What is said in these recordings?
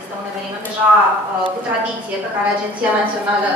este un eveniment deja uh, cu tradiție pe care Agenția Națională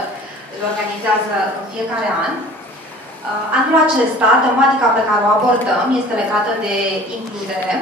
îl organizează în fiecare an. Uh, anul acesta, tematica pe care o abordăm este legată de includere,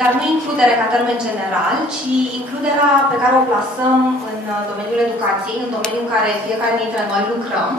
dar nu includere ca termen general, ci includerea pe care o plasăm în domeniul educației, în domeniul în care fiecare dintre noi lucrăm,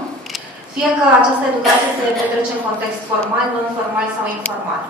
fie că această educație se petrece în context formal, non-formal sau informal.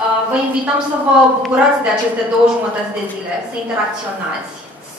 Uh, vă invităm să vă bucurați de aceste două jumătăți de zile, să interacționați,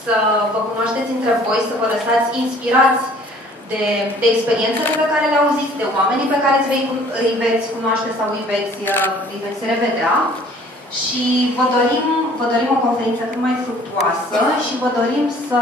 să vă cunoașteți între voi, să vă lăsați inspirați de, de experiențele pe care le auziți, de oamenii pe care îți veți cunoaște sau îi veți, uh, îi veți revedea și vă dorim, vă dorim o conferință cât mai fructuoasă și vă dorim să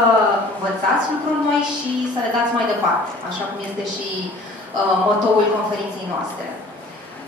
învățați lucruri noi și să le dați mai departe, așa cum este și uh, motoul conferinței noastre.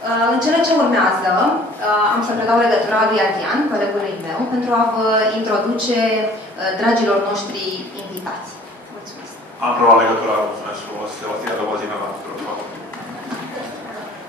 Uh, în cele ce urmează, uh, am să predau legătura lui Adrian, colegului meu, pentru a vă introduce uh, dragilor noștri invitați. Mulțumesc! Am provat legătura, mulțumesc frumos, Sebastian Lobozina,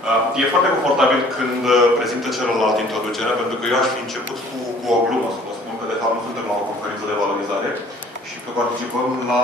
Uh, e foarte confortabil când uh, prezintă celălalt introducerea, pentru că eu aș fi început cu, cu o glumă, să vă spun că de fapt nu suntem la o conferință de valorizare și că participăm la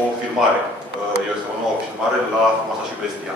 o filmare. Uh, este o nouă filmare la Frumoasa și Bestia.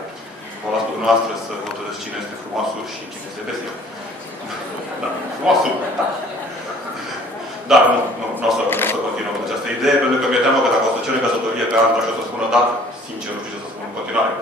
Vă las pe dumneavoastră să hotărâți cine este frumoasul și cine este bestia. Da, frumoasul, da. Dar nu, nu, nu o să, nu o să continuăm cu această idee, pentru că mi-e teamă că dacă o să cerem căsătorie pe Andra și o să spună da, sincer, nu știu ce să spun în continuare.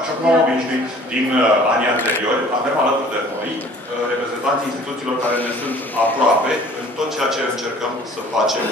Așa cum am obișnuit din uh, anii anteriori, avem alături de noi uh, reprezentanții instituțiilor care ne sunt aproape în tot ceea ce încercăm să facem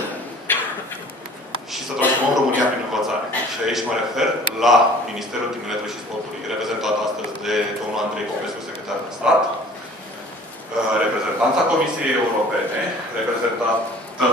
și să transformăm România prin învățare. Și aici mă refer la Ministerul Tineretului și Sportului, reprezentat astăzi de domnul Andrei Popescu, secretar de stat, uh, reprezentanța Comisiei Europene, reprezentată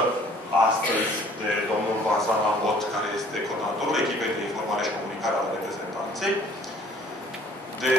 astăzi de domnul Vansan Lambot, care este coordonatorul echipei de informare și comunicare a reprezentanței, de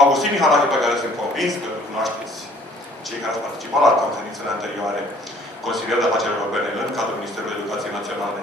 Augustin Mihalache, pe care sunt convins că îl cunoașteți cei care au participat la conferințele anterioare, consilier de afaceri europene în cadrul Ministerului Educației Naționale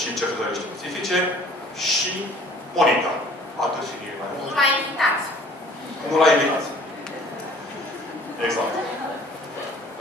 și cercetării științifice și Monica. Atât și nimeni mai mult. Nu la invitați. Nu la invitați. Exact.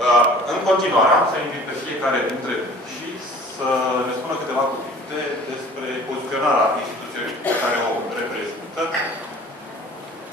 Uh, în continuare, am să invit pe fiecare dintre și să ne spună câteva cuvinte despre poziționarea instituției pe care o reprezintă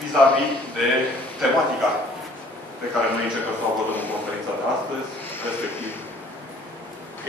vis-a-vis -vis de tematica pe care noi încercăm să o abordăm în conferința de astăzi, respectiv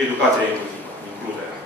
educația inclusivă, includerea.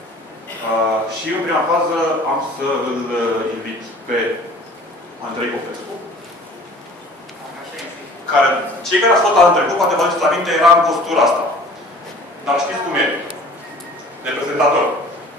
Uh, și în prima fază am să îl invit pe Andrei Popescu, care, cei care au fost la trecut, poate vă aduceți aminte, era în postura asta. Dar știți cum e? De prezentator.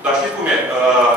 Dar știți cum e? Uh,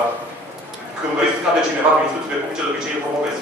când vrei să de cineva prin instituțiile publice, de obicei îl promovezi.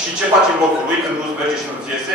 Și ce faci în locul lui când nu-ți merge și nu-ți iese?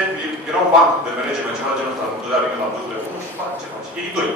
Era un banc de management, ceva genul ăsta, nu dădea bine la vâzul de și face ce faci. Ei doi.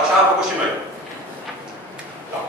Așa am făcut și noi. Da.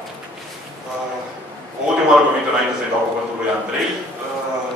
Uh, o ultimă rugăminte înainte să-i dau cuvântul lui Andrei. Uh,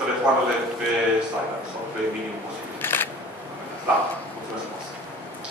telefoanele pe silent sau pe minim posibil. Da. Mulțumesc frumos.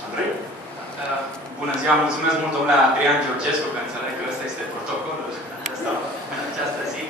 Andrei? Uh, bună ziua, mulțumesc mult domnule Adrian Georgescu, că înțeleg că ăsta este protocolul în această zi.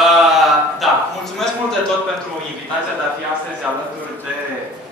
Uh, da, mulțumesc mult de tot pentru invitația de a fi astăzi alături de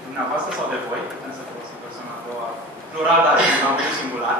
dumneavoastră sau de voi, putem să folosim persoana a doua, plural, dar am singular.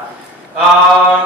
Uh,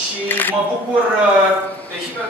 și mă bucur, uh, deși că,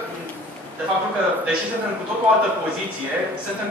de faptul că, deși sunt în cu tot o altă poziție, sunt în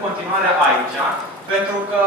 continuare aici, pentru că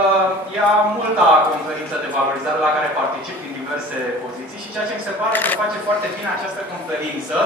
ia multa conferință de valorizare la care particip din diverse poziții și ceea ce mi se pare că face foarte bine această conferință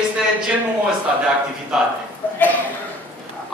este genul ăsta de activitate.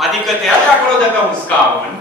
Adică te ia de acolo de pe un scaun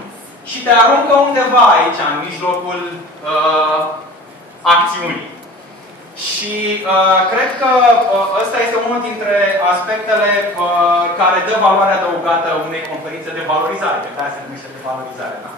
și te aruncă undeva aici, în mijlocul uh, acțiunii. Și uh, cred că uh, ăsta este unul dintre aspectele uh, care dă valoare adăugată unei conferințe de valorizare, pe care se numește de valorizare. Da?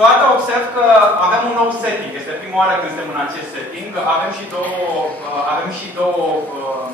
Toată observ că avem un nou setting. Este prima oară când suntem în acest setting. Avem și două, uh, avem și două uh,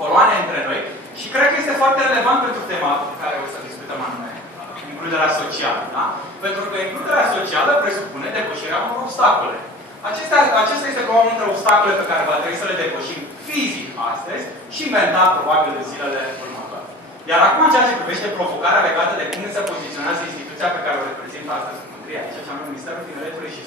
coloane între noi. Și cred că este foarte relevant pentru tema pe care o să discutăm anume uh, în includerea socială. Da? Pentru că includerea socială presupune depășirea unor obstacole. Acestea, acesta este probabil între obstacole pe care va trebui să le depășim fizic astăzi și mental, probabil, în zilele următoare. Iar acum, în ceea ce privește provocarea legată de cum se poziționează instituția pe care o reprezintă astăzi Mândria, aici, ce anume Ministerul Tineretului și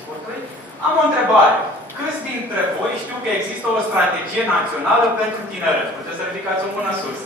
Sportului, am o întrebare. Câți dintre voi știu că există o strategie națională pentru tineret? Puteți să ridicați o mână sus.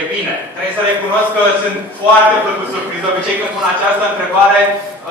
E bine. Trebuie să recunosc că sunt foarte plăcut surprins. De obicei, când pun această întrebare,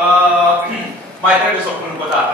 uh, mai trebuie să o pun încă o dată.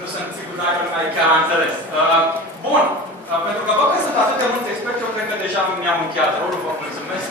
Nu sunt sigur dacă lumea chiar a înțeles. Uh, bun. Uh, pentru că văd că sunt atât de mulți experți, eu cred că deja mi-am încheiat rolul. Vă mulțumesc.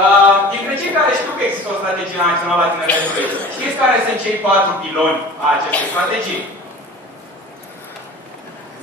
Uh, dintre cei care știu că există o strategie națională a tineretului, știți care sunt cei patru piloni a acestei strategii?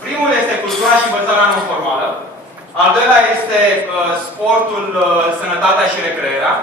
Primul este cultura și învățarea non-formală. Al doilea este uh, sportul, uh, sănătatea și recrearea.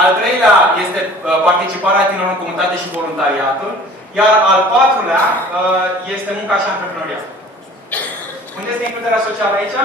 Al treilea este uh, participarea tinerilor în comunitate și voluntariatul. Iar al patrulea uh, este munca și antreprenoriat. Unde este includerea socială aici?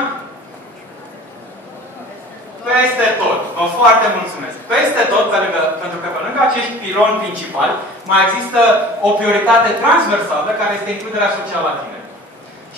Peste tot. Vă foarte mulțumesc. Peste tot, pe lângă, pentru că pe lângă acești piloni principali, mai există o prioritate transversală care este includerea socială a tineri.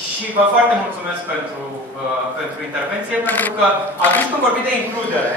Și vă foarte mulțumesc pentru, uh, pentru intervenție, pentru că atunci când vorbim de includere,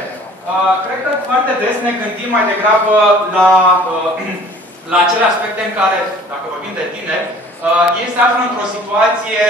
uh, cred că foarte des ne gândim mai degrabă la, uh, la acele aspecte în care, dacă vorbim de tineri, uh, ei se află într-o situație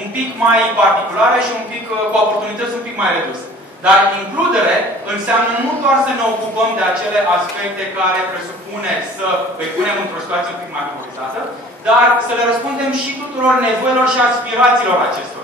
un pic mai particulară și un pic, uh, cu oportunități un pic mai reduse. Dar includere înseamnă nu doar să ne ocupăm de acele aspecte care presupune să îi punem într-o situație un pic mai favorizată, dar să le răspundem și tuturor nevoilor și aspirațiilor acestor.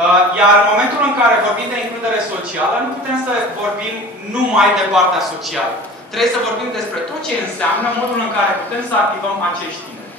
Uh, iar în momentul în care vorbim de includere socială, nu putem să vorbim numai de partea socială. Trebuie să vorbim despre tot ce înseamnă modul în care putem să activăm acești tineri.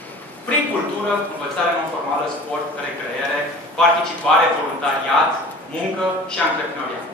Prin cultură, învățare non-formală, sport, recreere, participare, voluntariat, muncă și antreprenoriat.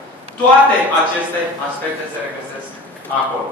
Toate aceste aspecte se regăsesc acolo.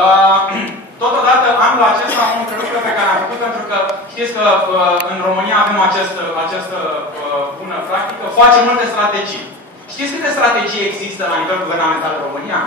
Uh, totodată, anul acesta am un lucru pe care am făcut pentru că știți că uh, în România avem acest, această uh, bună practică, facem multe strategii. Știți câte strategii există la nivel guvernamental în România?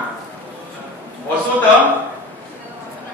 100?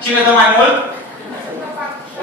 Cine dă mai mult?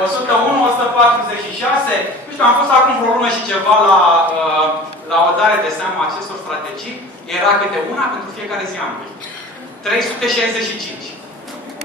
101, 146. Nu știu, am fost acum vreo lună și ceva la, uh, la o dare de seama acestor strategii. Era câte una pentru fiecare zi anului. 365.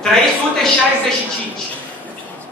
365.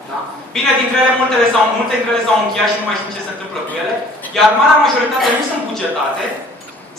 Da? Bine, dintre ele, multele sau, multe dintre ele s-au încheiat și nu mai știm ce se întâmplă cu ele. Iar marea majoritate nu sunt bugetate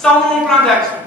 sau nu un plan de acțiune.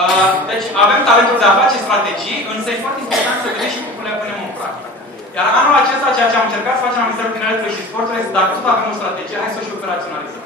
Uh, deci avem talentul de a face strategii, însă e foarte important să vedem și cum le punem în practică. Iar anul acesta, ceea ce am încercat să facem la Ministerul Tineretului și Sportului este, dacă tot avem o strategie, hai să și operaționalizăm.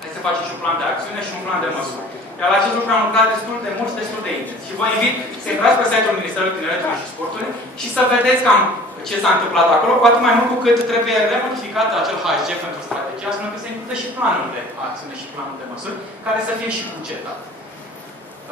Hai să facem și un plan de acțiune și un plan de măsuri. Iar la acest lucru am lucrat destul de mult și destul de intens. Și vă invit să intrați pe site-ul Ministerului Tineretului și Sportului și să vedeți cam ce s-a întâmplat acolo, cu atât mai mult cu cât trebuie remodificat acel HG pentru strategie, astfel încât să includă și planul de acțiune și planul de măsuri, care să fie și bugetat.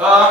Uh,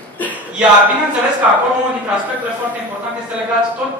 iar, bineînțeles că acolo unul dintre aspectele foarte importante este legat tot,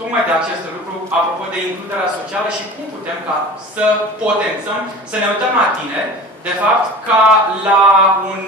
tocmai de acest lucru, apropo de includerea socială și cum putem ca să potențăm, să ne uităm la tine, de fapt, ca la, un,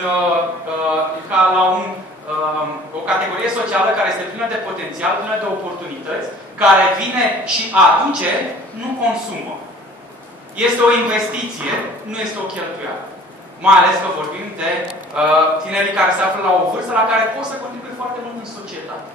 ca la un, o categorie socială care este plină de potențial, plină de oportunități, care vine și aduce, nu consumă. Este o investiție, nu este o cheltuială. Mai ales că vorbim de uh, tinerii care se află la o vârstă la care pot să contribuie foarte mult în societate.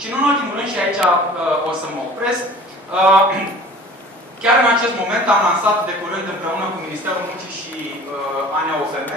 Și nu în ultimul rând, și aici uh, o să mă opresc, uh, chiar în acest moment am lansat de curând împreună cu Ministerul Muncii și uh, ANEOFM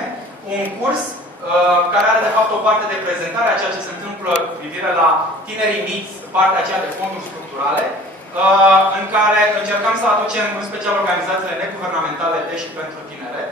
un curs uh, care are de fapt o parte de prezentare a ceea ce se întâmplă cu privire la tinerii miți, partea aceea de fonduri structurale, uh, în care încercăm să aducem în special organizațiile neguvernamentale de și pentru tinere,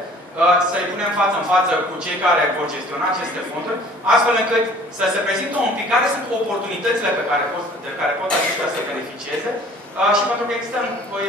Uh, să-i punem față în față cu cei care vor gestiona aceste fonduri, astfel încât să se prezintă un pic care sunt oportunitățile pe care pot, de care pot aceștia să beneficieze uh, și pentru că există,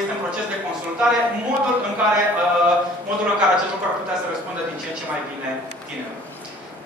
este în proces de consultare modul în care, uh, modul în care acest lucru ar putea să răspundă din ce în ce mai bine tineri.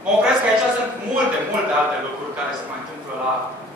Mă opresc că aici sunt multe, multe alte lucruri care se mai întâmplă la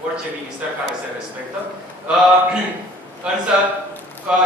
orice minister care se respectă. Însă,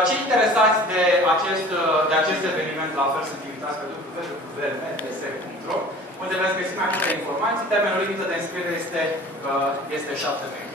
cei interesați de acest, de acest eveniment, la fel sunt invitați pe www.mds.ro, unde veți găsi mai multe informații. Termenul limită de înscriere este, uh, este 7 mai.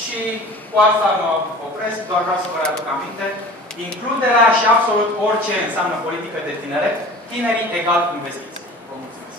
Și cu asta mă opresc, doar vreau să vă readuc aminte. Includerea și absolut orice înseamnă politică de tineret, tinerii egal investiții. Vă mulțumesc!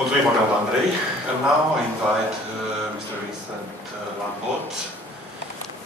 Mulțumim foarte mult, Andrei. And now I invite uh, Mr. Vincent uh, Lambot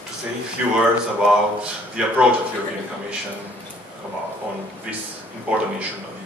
to say a few words about the approach of the European Commission about, on this important issue of inclusion.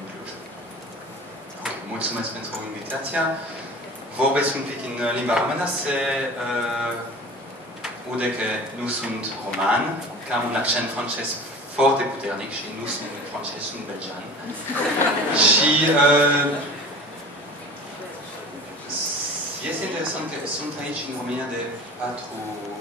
Mulțumesc pentru invitația. Vorbesc un pic în limba română. Se uh, ude că nu sunt roman, că am un accent francez foarte puternic și nu sunt francez, sunt belgian. și uh, este interesant că sunt aici în România de 4,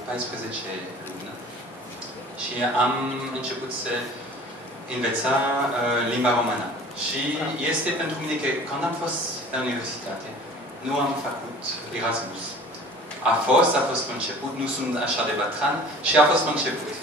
14 luni și am început să învăța uh, limba română. Și este pentru mine că când am fost la universitate, nu am făcut Erasmus. A fost, a fost început, nu sunt așa de bătran, și a fost început.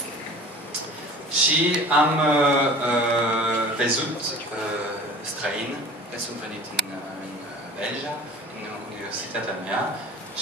Și am uh, uh, văzut uh, străini, care sunt venit în, uh, în Belgia, în universitatea mea,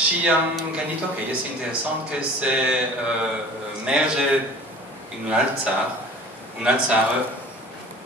și am gândit, ok, este interesant că se uh, merge în un alt țară, un alt țară,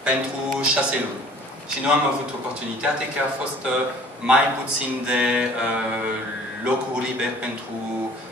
pentru șase luni. Și nu am avut oportunitate că a fost uh, mai puțin de uh, locuri libere pentru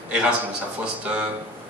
Erasmus. A fost uh,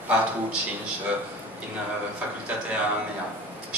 4-5 uh, în uh, facultatea mea.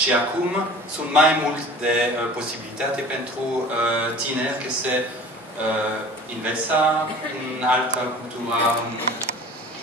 Și acum sunt mai mult de uh, posibilitate pentru uh, tineri că se uh, învăța în altă cultură, în,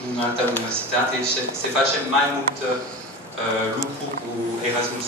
în altă universitate și se, se face mai mult uh, lucru cu Erasmus+.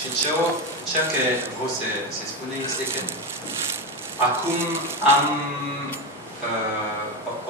Și ce, ce că vreau să, să spune este că acum am uh,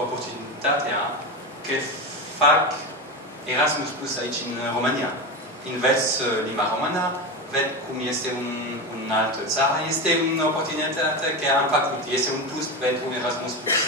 oportunitatea că fac Erasmus Plus aici în România. Învăț uh, limba română, ved cum este un, un alt țară. Este o oportunitate că am făcut. Este un plus pentru un Erasmus Plus.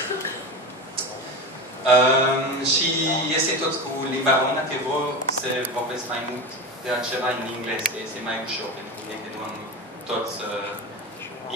Um, și este tot cu limba română că vreau să vorbesc mai mult de altceva în engleză. Este mai ușor pentru mine că nu am tot uh,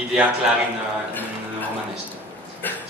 ideea clară în, uh, în românește.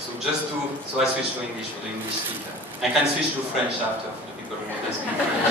So just to, so I switch to English for the English speaker. I can switch to French after for the people who want to speak French.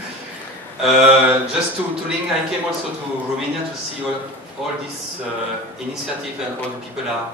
uh, just to, to link, I came also to Romania to see all, all this uh, initiative and all the people are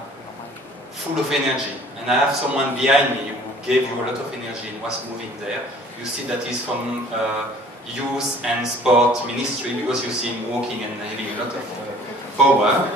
full of energy. And I have someone behind me who gave you a lot of energy and was moving there. You see that he's from uh, Youth and Sport Ministry because you see him walking and having a lot of uh, power.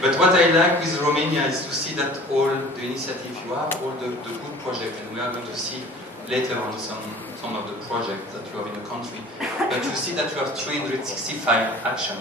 But what I like with Romania is to see that all the initiative you have, all the, the good projects, and we are going to see later on some, some of the projects that you have in the country, but you see that you have 365 action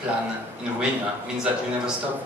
plan in Romania means that you never stop.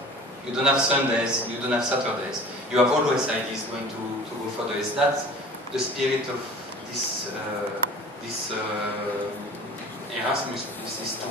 You don't have Sundays, you don't have Saturdays. You have always ideas going to, to go further. Is that the spirit of this, uh, this uh, Erasmus is to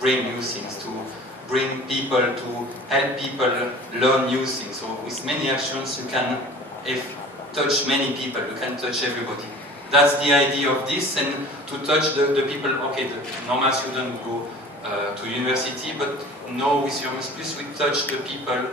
bring new things, to bring people, to help people learn new things. So with many actions you can if, touch many people, you can touch everybody. That's the idea of this and to touch the, the people, okay, the normal student go uh, to university, but now with Erasmus we touch the people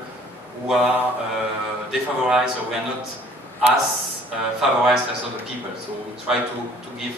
who are uh, defavorized or we are not as uh, favorized as other people. So we try to, to give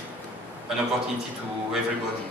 an opportunity to everybody.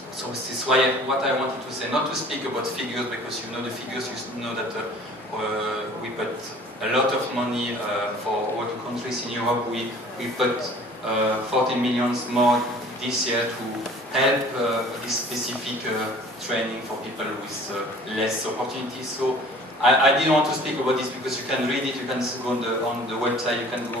So this is why what I wanted to say, not to speak about figures because you know the figures, you know that uh, uh, we put a lot of money uh, for all the countries in Europe. We, we put uh, 40 millions more this year to help uh, this specific uh, training for people with less opportunities. So I, I, didn't want to speak about this because you can read it, you can go on the, on the website, you can go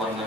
on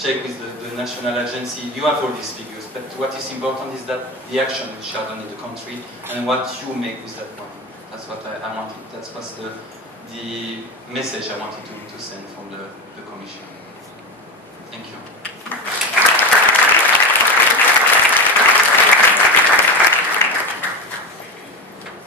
check with the, the, national agency, you have all these figures, but what is important is that the action which are done in the country and what you make with that money. That's what I, I wanted, that was the, the message I wanted to, to send from the, the Commission. Thank you.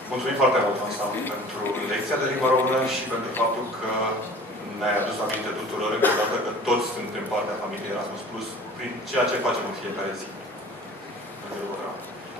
Mulțumim foarte mult, pentru lecția de limba română și pentru faptul că ne-ai adus aminte tuturor încă o dată că toți suntem partea familiei Erasmus Plus prin ceea ce facem în fiecare zi.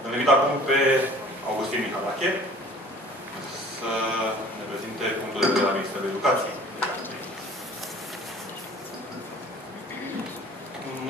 Îl invit acum pe Augustin Mihalache să ne prezinte punctul de vedere al Ministerului Educației.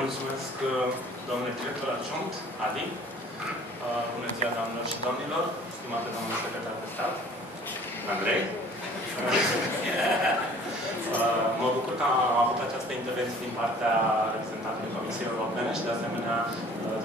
Mulțumesc, domnule director adjunct, Adi. Bună ziua, doamnelor și domnilor, stimate domnul secretar de stat, Andrei. Mă bucur că am avut această intervenție din partea reprezentantului Comisiei Europene și, de asemenea,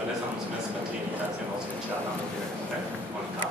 doresc să mulțumesc pentru invitația în mod special, la director, Monica.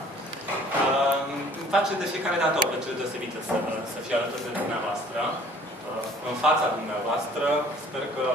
Îmi face de fiecare dată o plăcere deosebită să, să fiu alături de dumneavoastră, în fața dumneavoastră. Sper că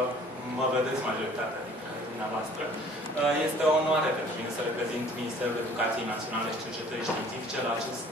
mă vedeți majoritatea dintre dumneavoastră. Este o onoare pentru mine să reprezint Ministerul Educației Naționale și Cercetării Științifice la acest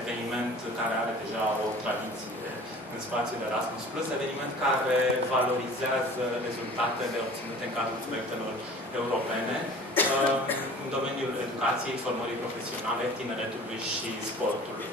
eveniment care are deja o tradiție în spațiul Erasmus Plus, eveniment care valorizează rezultatele obținute în cadrul proiectelor europene în domeniul educației, formării profesionale, tineretului și sportului.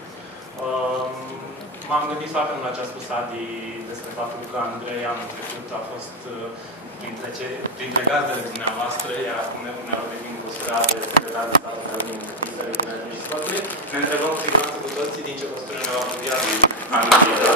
M-am gândit foarte mult la ce a spus Adi despre faptul că Andrei anul trecut a fost printre, ce, printre gazdele dumneavoastră, iar acum ne, ne revenim cu sura de secretar de stat al Ministerului Tineretului și Sportului. Ne întrebăm cu siguranță cu toții din ce postură ne va putea anul viitor.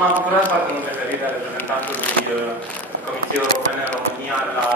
M-a bucurat foarte mult referirea reprezentantului uh, Comisiei Europene în România la,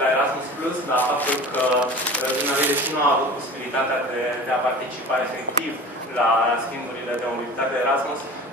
la Erasmus Plus, la faptul că uh, dumneavoastră, deși nu a avut posibilitatea de, de a participa efectiv la schimburile de mobilitate Erasmus, uh,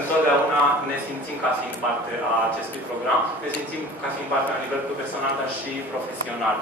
întotdeauna ne simțim ca fiind parte a acestui program, ne simțim ca fiind parte la nivel personal, dar și profesional.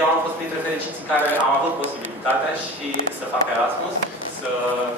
Eu am fost printre fericiții care am avut posibilitatea și să fac Erasmus, să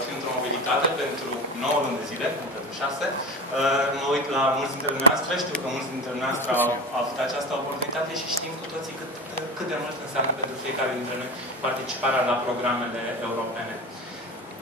fiu într-o mobilitate pentru 9 luni de zile, nu pentru 6. Uh, mă uit la mulți dintre noastre, știu că mulți dintre noastre au avut această oportunitate și știm cu toții cât, cât de mult înseamnă pentru fiecare dintre noi participarea la programele europene.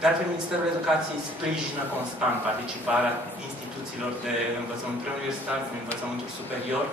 De altfel, Ministerul Educației sprijină constant participarea instituțiilor de învățământ preuniversitar, de învățământul superior,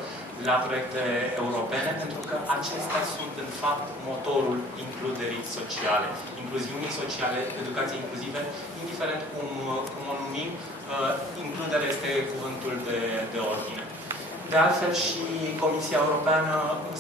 la proiecte europene, pentru că acestea sunt, în fapt, motorul includerii sociale, incluziunii sociale, educației inclusive, indiferent cum, cum o numim, uh, includerea este cuvântul de, de ordine. De altfel și Comisia Europeană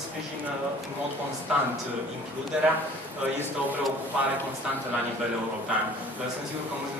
sprijină în mod constant includerea. Uh, este o preocupare constantă la nivel european. Uh, sunt sigur că mulți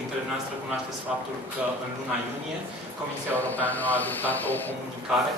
dintre noastre cunoașteți faptul că în luna iunie Comisia Europeană a adoptat o comunicare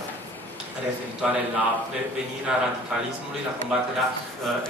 referitoare la prevenirea radicalismului, la combaterea uh,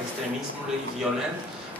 extremismului violent.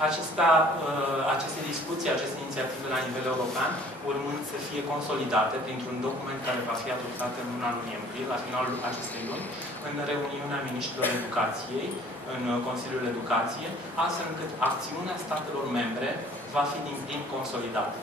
Acesta, uh, aceste discuții, aceste inițiative la nivel european, urmând să fie consolidate printr-un document care va fi adoptat în luna noiembrie, la finalul acestei luni, în reuniunea Ministrilor Educației, în Consiliul Educație, astfel încât acțiunea statelor membre va fi din plin consolidată.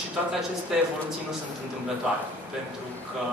Și toate aceste evoluții nu sunt întâmplătoare, pentru că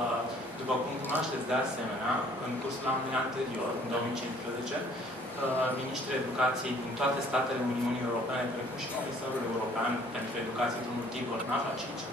după cum cunoașteți de asemenea, în cursul anului anterior, în 2015, uh, ministrii educației din toate statele Uniunii Europene, precum și Comisarul European pentru Educație, domnul Tibor Navracici,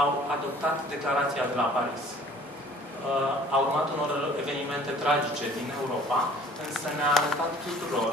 au adoptat declarația de la Paris. Uh, au urmat unor evenimente tragice din Europa, însă ne-a arătat tuturor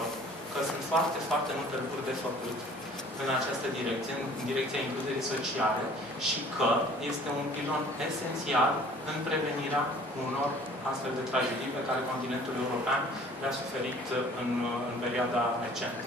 că sunt foarte, foarte multe lucruri de făcut în această direcție, în direcția includerii sociale și că este un pilon esențial în prevenirea unor astfel de tragedii pe care continentul european le-a suferit în, în perioada recentă.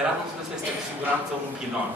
Erasmus este cu siguranță un pilon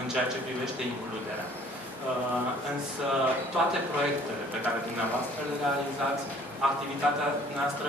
în ceea ce privește includerea. Uh, însă toate proiectele pe care dumneavoastră le realizați, activitatea noastră,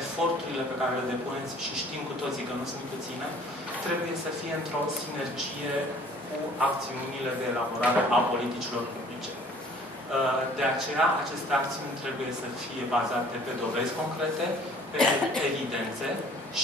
eforturile pe care le depuneți și știm cu toții că nu sunt puține, trebuie să fie într-o sinergie cu acțiunile de elaborare a politicilor publice. Uh, de aceea, aceste acțiuni trebuie să fie bazate pe dovezi concrete, pe evidențe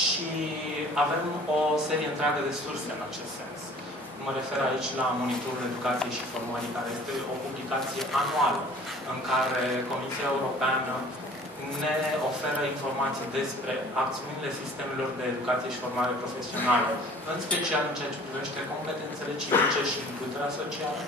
și avem o serie întreagă de surse în acest sens. Mă refer aici la Monitorul Educației și Formării, care este o publicație anuală în care Comisia Europeană ne oferă informații despre acțiunile sistemelor de educație și formare profesională, în special în ceea ce privește competențele civice și includerea socială.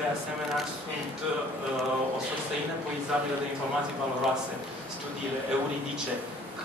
De asemenea, sunt uh, o sursă inepuizabilă de informații valoroase, studiile euridice,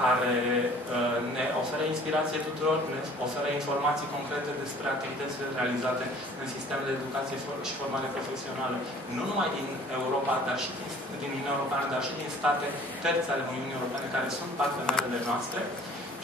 care uh, ne oferă inspirație tuturor, ne oferă informații concrete despre activitățile realizate în sistemul de educație și formare profesională, nu numai din Europa, dar și din, din Uniunea Europeană, dar și din state terțe ale Uniunii Europene care sunt partenerele noastre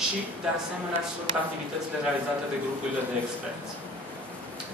și, de asemenea, sunt activitățile realizate de grupurile de experți.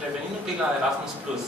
Revenind un pic la Erasmus+, Plus,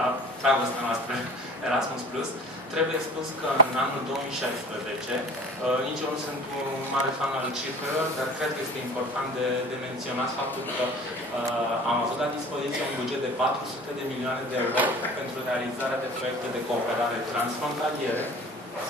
la travestea noastră Erasmus+, Plus, trebuie spus că în anul 2016, uh, nici eu nu sunt un mare fan al cifrelor, dar cred că este important de, de menționat faptul că uh, am avut la dispoziție un buget de 400 de milioane de euro pentru realizarea de proiecte de cooperare transfrontaliere,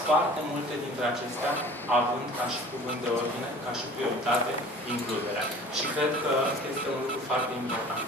foarte multe dintre acestea având ca și cuvânt de ordine, ca și prioritate, includerea. Și cred că este un lucru foarte important.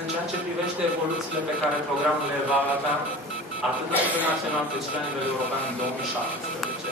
În ceea ce privește evoluțiile pe care programul le va avea atât la nivel național cât și la nivel european în 2017,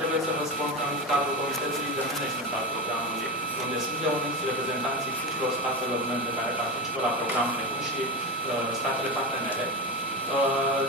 trebuie să vă spun că în cadrul Comității de Management al programului, unde sunt reuniți reprezentanții tuturor statelor membre care participă la program, precum și uh, statele partenere,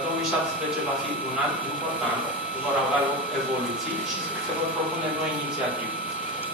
2017 uh, va fi un an important, vor avea loc evoluții și se vor propune noi inițiative.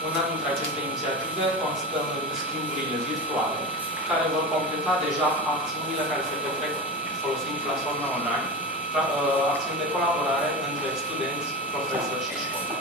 Una dintre aceste inițiative constă în schimburile virtuale, care vor completa deja acțiunile care se petrec folosind platforme online, uh, acțiuni de colaborare între studenți, profesori și școli.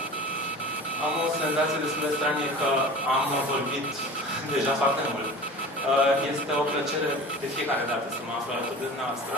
Am o senzație destul de stranie că am vorbit deja foarte mult. Uh, este o plăcere de fiecare dată să mă aflu alături de dumneavoastră.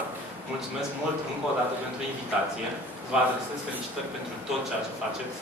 Mulțumesc mult încă o dată pentru invitație. Vă adresez felicitări pentru tot ceea ce faceți,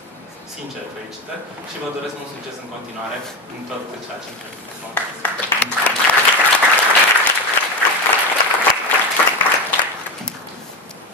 sincer felicitări, și vă doresc mult succes în continuare în tot ceea ce întreprind.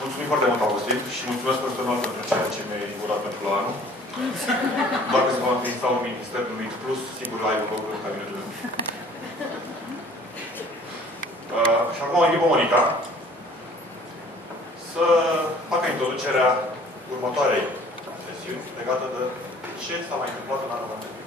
Mulțumim foarte mult, Augustin, și mulțumesc personal pentru ceea ce mi-ai inaugurat pentru la anul. Dacă se va înființa un minister numit Plus, sigur ai un loc în cabinetul meu. Uh, și acum o invit Monica să facă introducerea următoarei sesiuni legată de ce s-a mai întâmplat în anul anterior.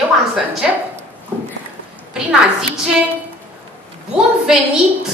Eu am să încep prin a zice Bun venit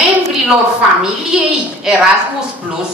membrilor familiei Erasmus Plus,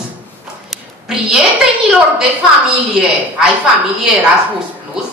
prietenilor de familie ai familiei Erasmus Plus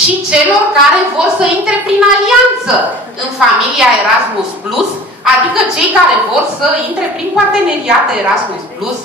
și celor care vor să intre prin alianță în familia Erasmus Plus, adică cei care vor să intre prin parteneriate Erasmus Plus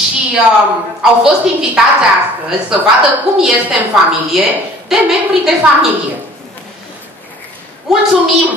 și uh, au fost invitați astăzi să vadă cum este în familie de membri de familie. Mulțumim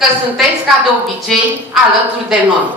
că sunteți, ca de obicei, alături de noi.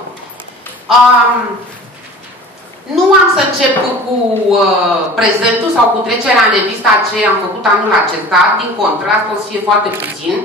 Um, nu am să încep cu uh, prezentul sau cu trecerea în revista ce am făcut anul acesta, din contra, asta o să fie foarte puțin.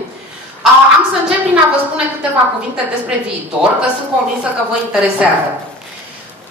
Uh, am să încep prin a vă spune câteva cuvinte despre viitor, că sunt convinsă că vă interesează.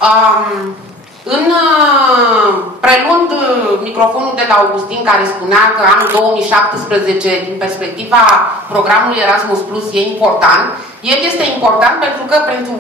Um, în uh, preluând uh, microfonul de la Augustin care spunea că anul 2017 din perspectiva programului Erasmus Plus e important, el este important pentru că pentru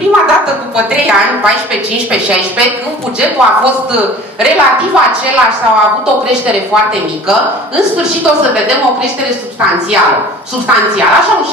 prima dată după 3 ani, 14, 15, 16, când bugetul a fost uh, relativ același sau a avut o creștere foarte mică, în sfârșit o să vedem o creștere substanțială. Substanțială, așa un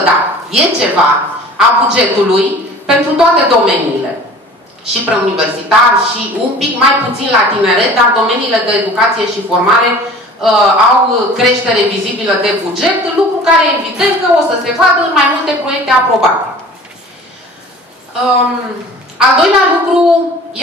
17%, da, e ceva a bugetului pentru toate domeniile și preuniversitar și un pic mai puțin la tineret, dar domeniile de educație și formare uh, au creștere vizibilă de buget, lucru care evident că o să se vadă în mai multe proiecte aprobate. Um, al doilea lucru,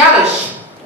iarăși,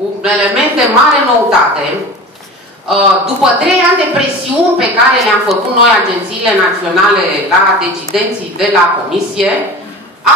un element de mare noutate, uh, după trei ani de presiuni pe care le-am făcut noi, agențiile naționale, la decidenții de la Comisie,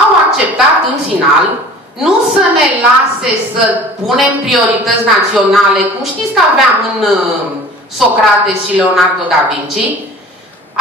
au acceptat în final nu să ne lase să punem priorități naționale, cum știți că aveam în uh, Socrate și Leonardo da Vinci,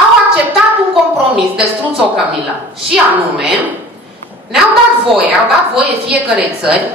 au acceptat un compromis de struț-o cămilă. Și anume, ne-au dat voie, au dat voie fiecare țări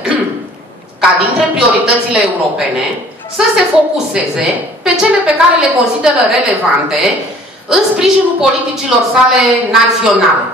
ca dintre prioritățile europene să se focuseze pe cele pe care le consideră relevante în sprijinul politicilor sale naționale.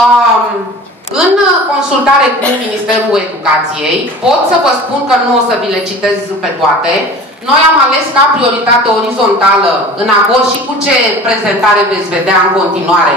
Um, în consultare cu Ministerul Educației, pot să vă spun că nu o să vi le citez pe toate, noi am ales ca prioritate orizontală, în acord și cu ce prezentare veți vedea în continuare,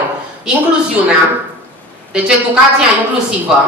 incluziunea, deci educația inclusivă,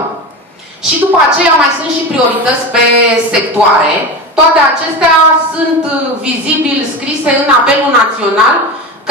și după aceea mai sunt și priorități pe sectoare. Toate acestea sunt uh, vizibil scrise în apelul național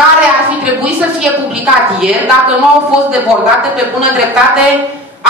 care ar fi trebuit să fie publicat ieri, dacă nu au fost debordate pe bună dreptate.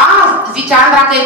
A, zice Andra că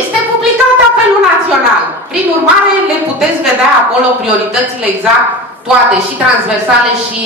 este publicat apelul național. Prin urmare, le puteți vedea acolo prioritățile exact toate, și transversale și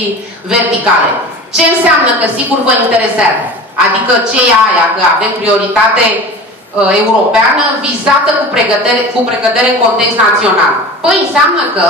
verticale. Ce înseamnă că sigur vă interesează? Adică ce e aia, că avem prioritate uh, europeană vizată cu pregătere, cu pregătere în context național. Păi înseamnă că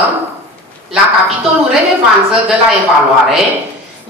la capitolul relevanță de la evaluare,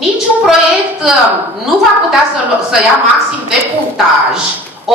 niciun proiect uh, nu va putea să, să ia maxim de punctaj,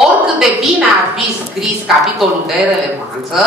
oricât de bine ar fi scris capitolul de relevanță,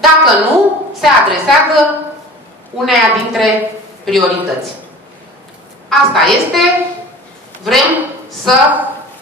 dacă nu se adresează uneia dintre priorități. Asta este, vrem să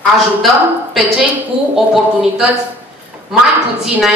ajutăm pe cei cu oportunități mai puține,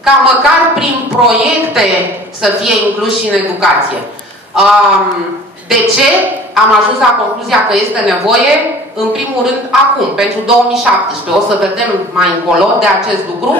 ca măcar prin proiecte să fie incluși în educație. De ce am ajuns la concluzia că este nevoie? În primul rând, acum, pentru 2017. O să vedem mai încolo de acest lucru,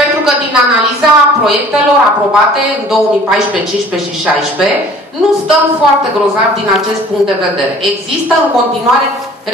pentru că din analiza proiectelor aprobate în 2014, 15 și 16, nu stăm foarte grozav din acest punct de vedere. Există în continuare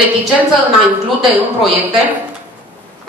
reticență în a include în proiecte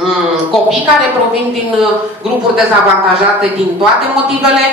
mm, copii care provin din uh, grupuri dezavantajate din toate motivele.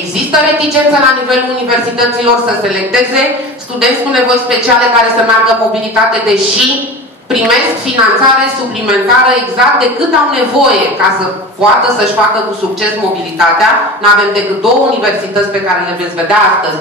Există reticență la nivelul universităților să selecteze studenți cu nevoi speciale care să meargă mobilitate, deși primesc finanțare suplimentară exact de cât au nevoie ca să poată să-și facă cu succes mobilitatea. Nu avem decât două universități pe care le veți vedea astăzi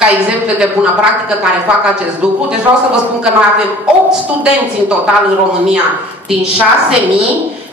ca exemple de bună practică care fac acest lucru. Deci vreau să vă spun că noi avem 8 studenți în total în România din 6.000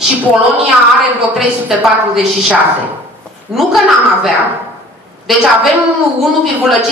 și Polonia are vreo 346. Nu că n-am avea, deci avem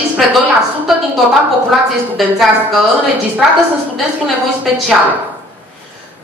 1,5 spre 2% din total populație studențească înregistrată sunt studenți cu nevoi speciale.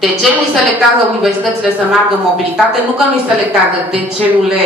De ce nu-i selectează universitățile să meargă în mobilitate? Nu că nu-i selectează, de ce nu le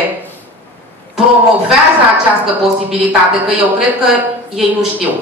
promovează această posibilitate? Că eu cred că ei nu știu.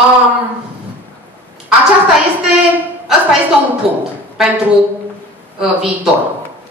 Um, aceasta este, ăsta este un punct pentru uh, viitor.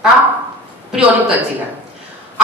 Da? Prioritățile.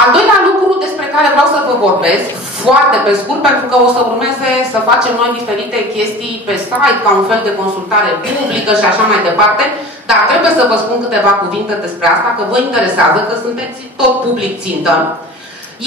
Al doilea lucru despre care vreau să vă vorbesc, foarte pe scurt, pentru că o să urmeze să facem noi diferite chestii pe site, ca un fel de consultare publică și așa mai departe, dar trebuie să vă spun câteva cuvinte despre asta, că vă interesează, că sunteți tot public țintă.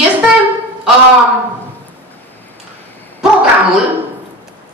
Este uh, programul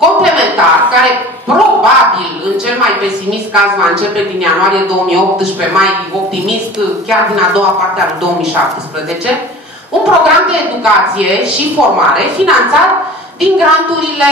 complementar, care probabil, în cel mai pesimist caz, va începe din ianuarie 2018, mai optimist, chiar din a doua parte a 2017, un program de educație și formare finanțat din granturile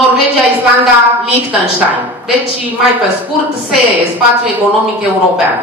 Norvegia, Islanda, Liechtenstein. Deci, mai pe scurt, SE, Spațiul Economic European.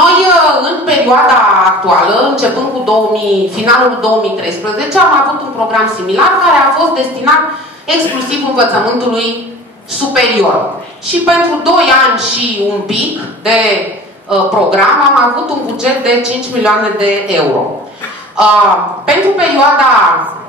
Noi, în perioada actuală, începând cu 2000, finalul 2013, am avut un program similar care a fost destinat exclusiv învățământului superior. Și pentru 2 ani și un pic de uh, program am avut un buget de 5 milioane de euro. Uh, pentru perioada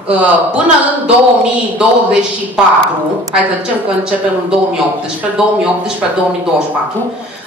uh, până în 2024, hai să zicem că începem în 2018, 2018-2024,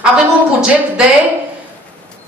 avem un buget de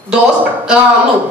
12, uh, nu,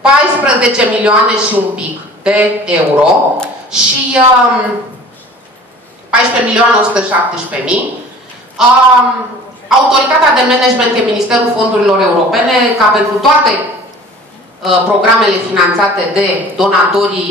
14 milioane și un pic de euro și uh, 14 milioane 117 mii. Um, autoritatea de management e Ministerul Fondurilor Europene, ca pentru toate uh, programele finanțate de donatorii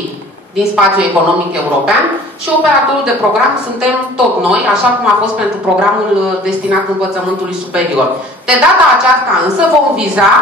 din spațiul economic european și operatorul de program suntem tot noi, așa cum a fost pentru programul uh, destinat învățământului superior. De data aceasta însă vom viza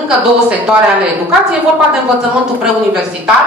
încă două sectoare ale educației, vorba de învățământul preuniversitar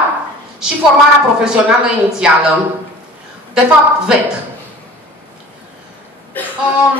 și formarea profesională inițială, de fapt, VET. Um,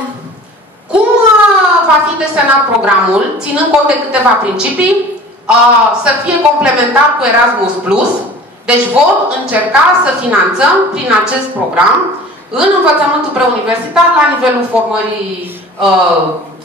cum uh, va fi desenat programul, ținând cont de câteva principii, uh, să fie complementar cu Erasmus+, Plus, deci vom încerca să finanțăm prin acest program în învățământul preuniversitar la nivelul formării uh,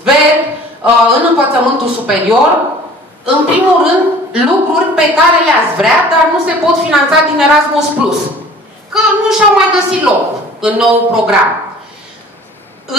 VET, uh, în învățământul superior, în primul rând, lucruri pe care le-ați vrea, dar nu se pot finanța din Erasmus+. Plus că nu și-au mai găsit loc în nou program.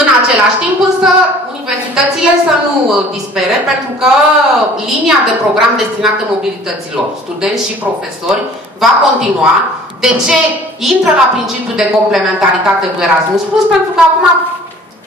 În același timp însă, universitățile să nu dispere, pentru că linia de program destinată mobilităților, studenți și profesori, va continua. De ce intră la principiul de complementaritate cu Erasmus Plus? Pentru că acum,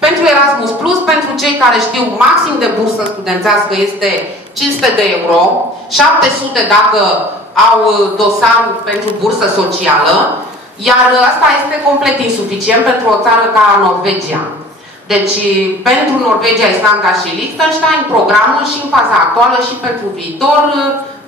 pentru Erasmus Plus, pentru cei care știu, maxim de bursă studențească este 500 de euro, 700 dacă au dosar pentru bursă socială, iar asta este complet insuficient pentru o țară ca Norvegia. Deci, pentru Norvegia, Islanda și Liechtenstein, programul și în faza actuală și pentru viitor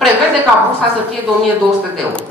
prevede ca bursa să fie de 1200 de euro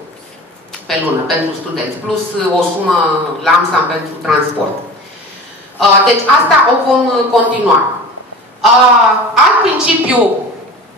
pe lună pentru studenți, plus o sumă lamsam pentru transport. Uh, deci asta o vom continua. Uh, alt principiu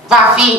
va fi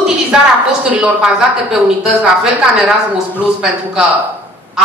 utilizarea costurilor bazate pe unități, la fel ca în Erasmus Plus, pentru că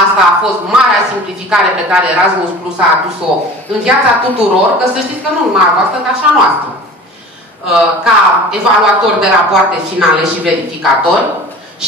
Asta a fost marea simplificare pe care Erasmus Plus a adus-o în viața tuturor, că să știți că nu numai a voastră, dar și a noastră. Uh, ca evaluator de rapoarte finale și verificatori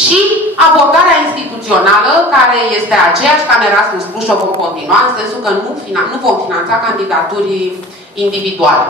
și abordarea instituțională, care este aceeași ca în Erasmus Plus și o vom continua, în sensul că nu, nu vom finanța candidaturi individuale.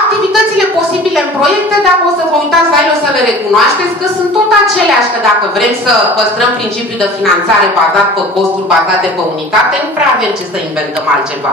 Activitățile posibile în proiecte, dacă o să vă uitați la ele, o să le recunoașteți că sunt tot aceleași, că dacă vrem să păstrăm principiul de finanțare bazat pe costuri bazate pe unitate, nu prea avem ce să inventăm altceva.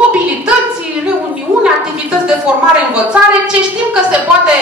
Mobilități, reuniuni, activități de formare, învățare, ce știm că se poate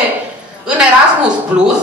în Erasmus Plus,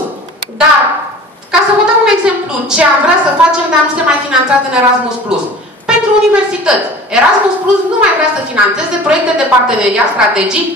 dar ca să vă dau un exemplu, ce am vrea să facem, dar nu se mai finanțat în Erasmus Plus. Pentru universități, Erasmus Plus nu mai vrea să finanțeze proiecte de parteneriat strategic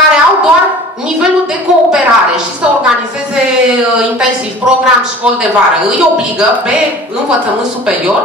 care au doar nivelul de cooperare și să organizeze uh, intensiv program școli de vară. Îi obligă pe învățământ superior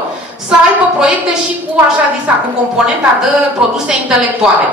să aibă proiecte și cu, așa zisa, cu componenta de produse intelectuale.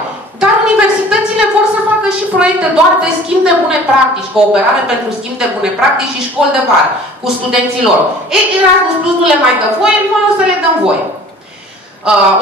Dar universitățile vor să facă și proiecte doar de schimb de bune practici, cooperare pentru schimb de bune practici și școli de vară cu studenții lor. E, Erasmus Plus nu le mai dă voie, noi o să le dăm voie uh,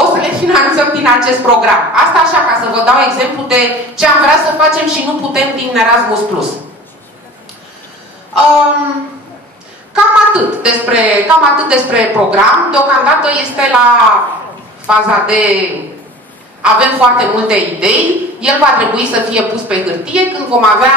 o să le finanțăm din acest program. Asta așa, ca să vă dau exemplu de ce am vrea să facem și nu putem din Erasmus+. Plus. Um, cam atât despre, cam atât despre program. Deocamdată este la faza de avem foarte multe idei, el va trebui să fie pus pe hârtie când vom avea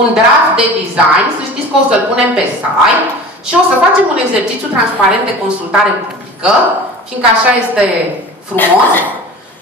un draft de design, să știți că o să-l punem pe site și o să facem un exercițiu transparent de consultare publică fiindcă așa este frumos.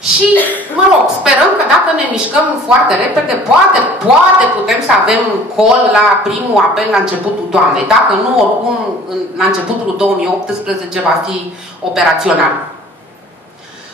Și, mă rog, sperăm că dacă ne mișcăm foarte repede, poate, poate putem să avem col la primul apel la începutul toamnei. Dacă nu, oricum, la începutul 2018 va fi operațional.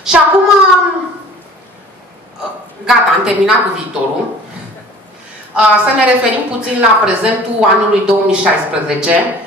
Și acum, gata, am terminat cu viitorul. Să ne referim puțin la prezentul anului 2016.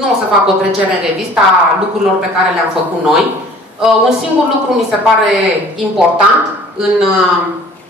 Nu o să fac o trecere în revista a lucrurilor pe care le-am făcut noi. Uh, un singur lucru mi se pare important în uh,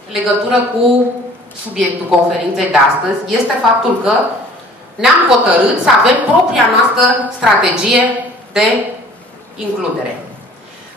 legătură cu subiectul conferinței de astăzi este faptul că ne-am hotărât să avem propria noastră strategie de includere.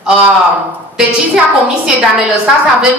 Uh, decizia Comisiei de a ne lăsa să avem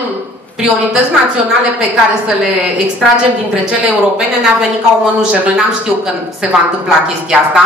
priorități naționale pe care să le extragem dintre cele europene ne-a venit ca o mănușă. Noi n-am știut când se va întâmpla chestia asta.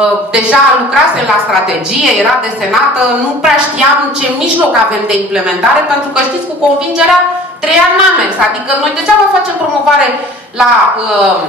Uh, deja lucrase la strategie, era desenată, nu prea știam ce mijloc avem de implementare, pentru că știți, cu convingerea trei ani n-a mers. Adică noi degeaba facem promovare la uh,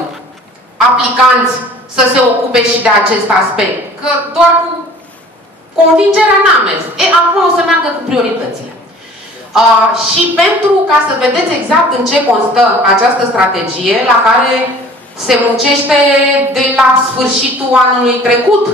aplicanți să se ocupe și de acest aspect. Că doar cu convingerea n-a mers. E, acum o să meargă cu prioritățile. Uh, și pentru ca să vedeți exact în ce constă această strategie, la care se muncește de la sfârșitul anului trecut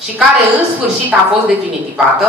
și care în sfârșit a fost definitivată,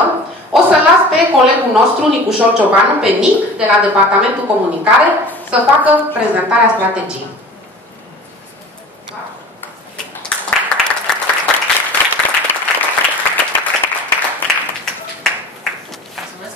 o să las pe colegul nostru, Nicușor Ciobanu, pe NIC, de la Departamentul Comunicare, să facă prezentarea strategiei. Mulțumesc,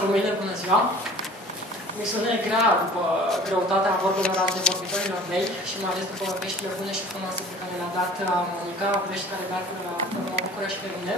Să bună ziua! misiune grea după greutatea vorbelor vorbitorilor mei și mai ales după veștile bune și frumoase pe care le-a dat uh, Monica, vești care dat mă bucură și pe mine.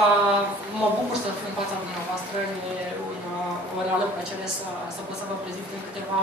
Uh, mă bucur să fiu în fața dumneavoastră, e un, uh, o reală plăcere să, să pot să vă prezint în câteva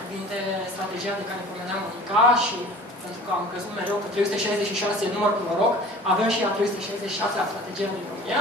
cuvinte strategia de care pomenea Monica și pentru că am crezut mereu că 366 e număr cu noroc, avem și a 366 a strategia din România.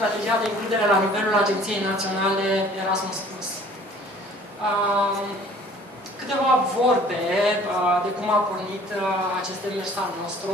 Strategia de includere la nivelul Agenției Naționale Erasmus+. Câteva vorbe de cum a pornit acest demers al nostru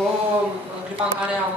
în clipa în care am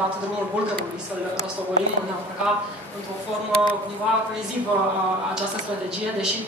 dat drumul bulgărului să-l rostogolim în Africa într-o formă cumva coezivă această strategie, deși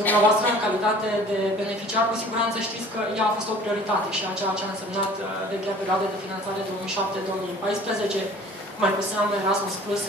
dumneavoastră, în calitate de beneficiar, cu siguranță știți că ea a fost o prioritate și a ceea ce a însemnat vechea perioadă de finanțare 2007-2014, mai cu seamă Erasmus Plus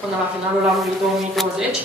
până la finalul anului 2020.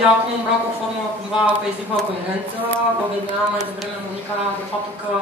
Ea acum îmbracă o formă cumva coezivă, coerentă. Vă vedea mai devreme, Monica, de faptul că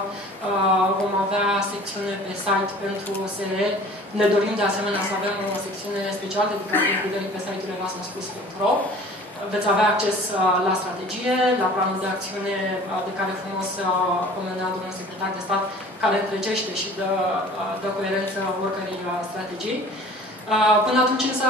vom avea secțiune pe site pentru SRE. Ne dorim de asemenea să avem o secțiune specială dedicată includerii pe site-ul erasmus.ro veți avea acces la strategie, la planul de acțiune de care frumos pomenea domnul secretar de stat, care întrecește și dă, dă coerență oricărei strategii. Până atunci însă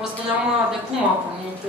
vă spuneam de cum a pornit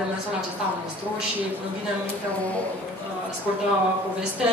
demersul acesta al nostru și îmi vine în minte o scurtă poveste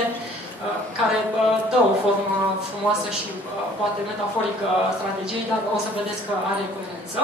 care dă o formă frumoasă și poate metaforică strategiei, dar o să vedeți că are coerență.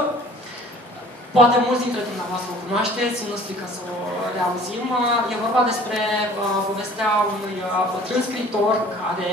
Poate mulți dintre dumneavoastră o cunoașteți, nu strică să o reauzim. E vorba despre uh, povestea unui uh, bătrân scriitor care,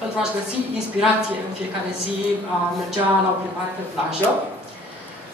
pentru a-și găsi inspirație în fiecare zi, uh, mergea la o plimbare pe plajă.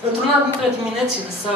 Într-una dintre dimineți, însă,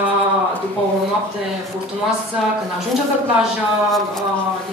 după o noapte furtunoasă, când ajunge pe plajă,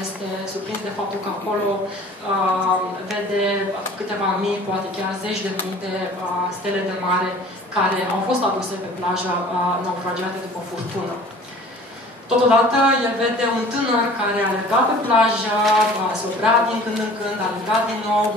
este surprins de faptul că acolo vede câteva mii, poate chiar zeci de mii de stele de mare care au fost aduse pe plajă naufragiate după furtună. Totodată, el vede un tânăr care a alergat pe plajă, se oprea din când în când, a alergat din nou,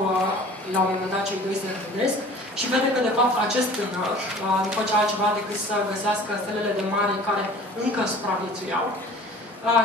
la un moment dat cei doi se întâlnesc și vede că, de fapt, acest tânăr nu făcea altceva decât să găsească stelele de mare care încă supraviețuiau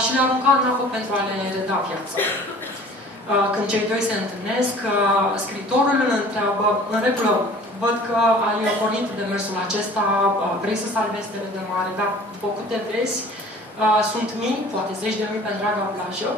și le arunca în apă pentru a le reda viața. Când cei doi se întâlnesc, scriitorul îl întreabă, în regulă, văd că ai pornit de mersul acesta, vrei să salvezi stele de mare, dar după câte vezi, sunt mii, poate zeci de mii pe întreaga plajă,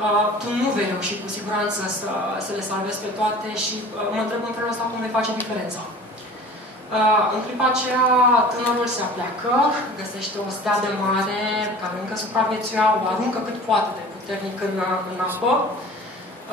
Uh, tu nu vei reuși cu siguranță să, să le salvezi pe toate și uh, mă întreb în felul ăsta cum vei face diferența. Uh, în clipa aceea, tânărul se apleacă, găsește o stea de mare care încă supraviețuia, o aruncă cât poate de puternic în, în apă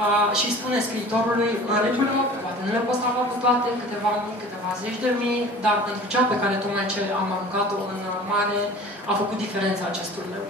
uh, și spune scriitorului, în regulă, poate nu le poți salva pe toate, câteva mii, câteva zeci de mii, dar pentru cea pe care tocmai ce am aruncat-o în mare, a făcut diferența acestul meu.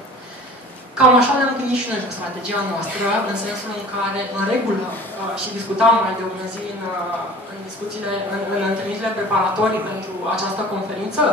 Cam așa ne-am gândit și noi cu strategia noastră, în sensul în care, în regulă, uh, și discutam mai de o zi în, uh, în discuțiile, în, în întâlnirile preparatorii pentru această conferință,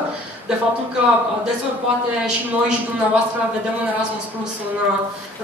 de faptul că uh, deseori poate și noi și dumneavoastră vedem în Erasmus Plus un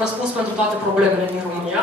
răspuns pentru toate problemele din România.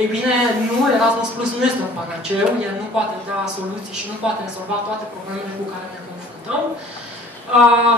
Ei bine, nu, Erasmus Plus nu este un panaceu, el nu poate da soluții și nu poate rezolva toate problemele cu care ne confruntăm.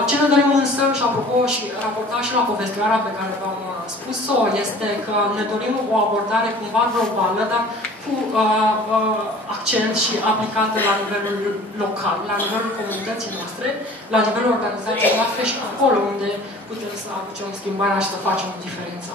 Ce ne dorim însă, și apropo și raportat și la povestioara pe care v-am uh, spus-o, este că ne dorim o abordare cumva globală, dar cu uh, uh, accent și aplicată la nivelul local, la nivelul comunității noastre, la nivelul organizației noastre și acolo unde putem să aducem schimbarea și să facem diferența.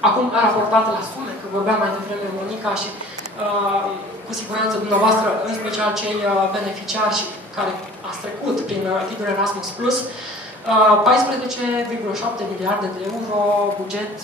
Acum, raportat la sume, că vorbeam mai devreme Monica și uh, cu siguranță dumneavoastră, în special cei uh, beneficiari și care a trecut prin ghidul uh, Erasmus+, 14,7 uh, miliarde de euro buget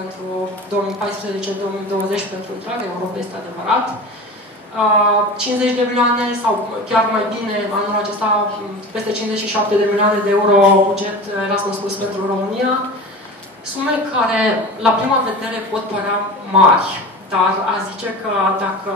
pentru 2014-2020 pentru întreaga Europa, este adevărat. 50 de milioane sau chiar mai bine, anul acesta peste 57 de milioane de euro buget Erasmus Plus pentru România. Sume care la prima vedere pot părea mari, dar a zice că dacă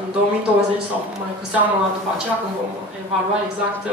în 2020 sau mai cu seamă după aceea când vom evalua exact uh,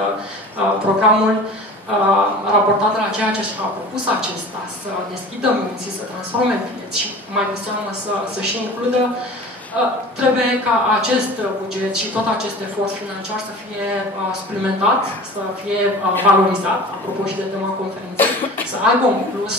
programul uh, raportat la ceea ce și-a propus acesta, să deschidă minții, să transforme vieți și mai cu seamă să, să și includă uh, trebuie ca acest buget și tot acest efort financiar să fie uh, suplimentat, să fie uh, valorizat, apropo și de tema conferinței, să aibă un plus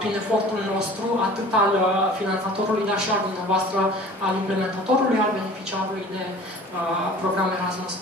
prin efortul nostru, atât al uh, finanțatorului, dar și al dumneavoastră, al implementatorului, al beneficiarului de uh, program Erasmus+.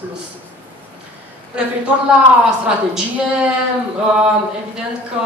Referitor la strategie, uh, evident că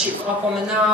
și pomenea,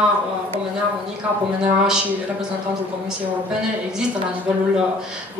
pomenea Monica, pomenea și reprezentantul Comisiei Europene, există la nivelul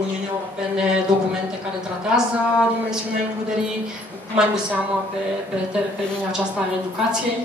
Uniunii Europene documente care tratează dimensiunea includerii, mai cu seamă pe, pe, pe linia aceasta a educației.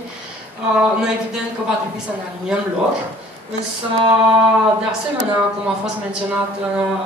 Noi evident că va trebui să ne aliniem lor, însă, de asemenea, cum a fost menționat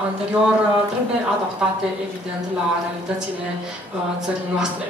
anterior, trebuie adaptate, evident, la realitățile țării noastre.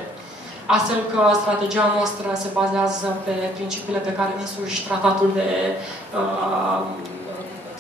Astfel că strategia noastră se bazează pe principiile pe care însuși tratatul de, uh,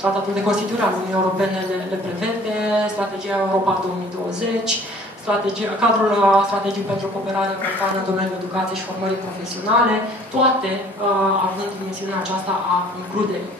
tratatul de Constituire al Uniunii Europene le, le prevede, strategia Europa 2020, strategia, cadrul strategiei pentru cooperare europeană în domeniul educației și formării profesionale, toate uh, având dimensiunea aceasta a includerii.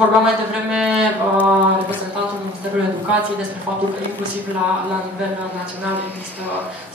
Vorbeam mai devreme uh, reprezentantul Ministerului Educației despre faptul că inclusiv la, la nivel național există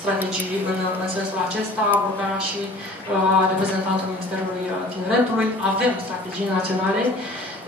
strategii în, în sensul acesta. Vorbea și uh, reprezentantul Ministerului Tineretului. Avem strategii naționale.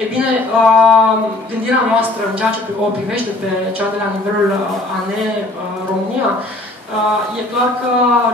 E bine, uh, gândirea noastră în ceea ce o privește pe cea de la nivelul uh, ANE uh, România, uh, e clar că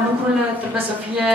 lucrurile trebuie să fie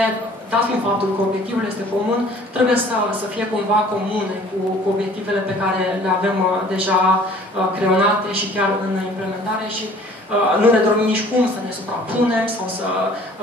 dat fiind faptul că obiectivul este comun, trebuie să, să fie cumva comune cu, cu obiectivele pe care le avem uh, deja uh, creionate și chiar în implementare și uh, nu ne dorim nici cum să ne suprapunem sau să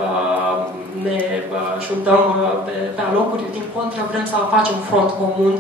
uh, ne uh, șuntăm uh, pe, pe alocuri. Din contră, vrem să facem front comun,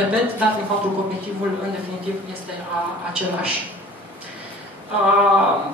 repet, dat fiind faptul că obiectivul, în definitiv, este a, același.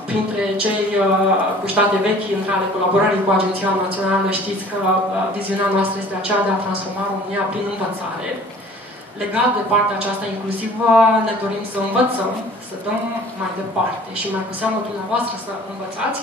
Printre cei cu state vechi între ale colaborării cu Agenția Națională, știți că viziunea noastră este aceea de a transforma România prin învățare. Legat de partea aceasta inclusivă, ne dorim să învățăm, să dăm mai departe. Și mai cu seamă dumneavoastră să învățați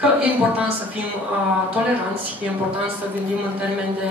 că e important să fim uh, toleranți, e important să gândim în termeni de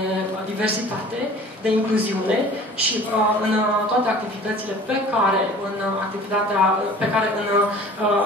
diversitate, de incluziune și uh, în uh, toate activitățile pe care în activitatea, pe care în, uh,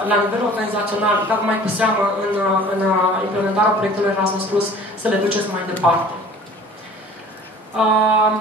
la nivel organizațional, dar mai cu seamă în, uh, în uh, implementarea proiectelor Erasmus Plus, să le duceți mai departe. Uh,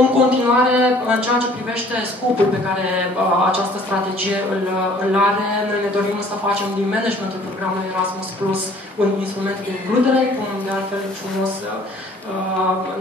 în continuare, în ceea ce privește scopul pe care uh, această strategie îl, îl are, noi ne dorim să facem din managementul programului Erasmus Plus un instrument de includere, cum de altfel frumos uh,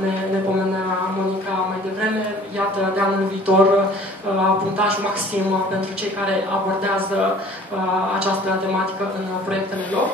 ne, ne pomenea Monica mai devreme. Iată, de anul viitor, uh, punctaj maxim pentru cei care abordează uh, această tematică în proiectele lor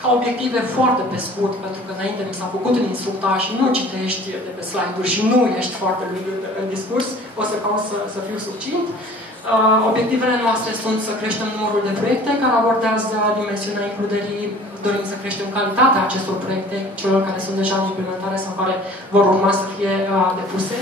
ca obiective foarte pe scurt, pentru că înainte mi s-a făcut un instructaj și nu citești de pe slide-uri și nu ești foarte lung în, în discurs, o să caut să, să fiu succint. Uh, obiectivele noastre sunt să creștem numărul de proiecte care abordează dimensiunea includerii, dorim să creștem calitatea acestor proiecte, celor care sunt deja în implementare sau care vor urma să fie uh, depuse.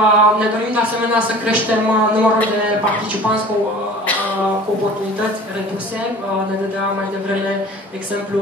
Uh, ne dorim de asemenea să creștem uh, numărul de participanți cu, uh, cu oportunități reduse. Ne dădea mai devreme exemplu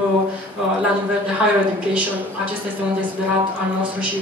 la nivel de higher education. Acesta este un desiderat al nostru și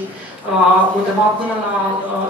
undeva până la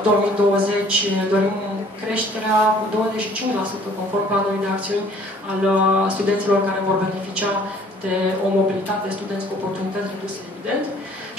2020 dorim creșterea cu 25% conform planului de acțiuni al studenților care vor beneficia de o mobilitate de studenți cu oportunități reduse, evident.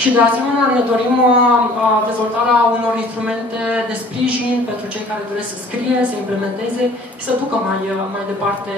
Și de asemenea ne dorim uh, uh, dezvoltarea unor instrumente de sprijin pentru cei care doresc să scrie, să implementeze și să ducă mai, uh, mai departe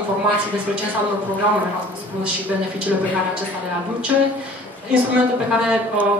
informații despre ce înseamnă programul Erasmus Plus și beneficiile pe care acesta le aduce. Instrumente pe care,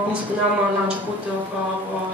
cum spuneam la început,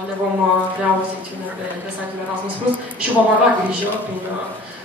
le vom crea o secțiune pe, pe site-ul Erasmus Plus și vom avea grijă prin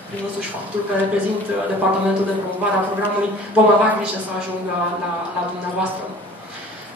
prin însuși faptul că reprezint Departamentul de Promovare a Programului, vom avea grijă să ajungă la, la dumneavoastră.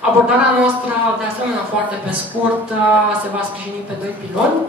Abordarea noastră, de asemenea, foarte pe scurt, se va sprijini pe doi piloni.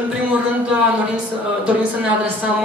În primul rând, dorim să, dorim să ne adresăm,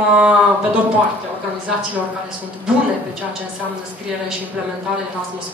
pe de-o parte, organizațiilor care sunt bune pe ceea ce înseamnă scriere și implementare Erasmus+,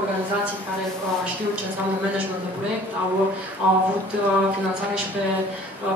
organizații care știu ce înseamnă management de proiect, au, au avut finanțare și pe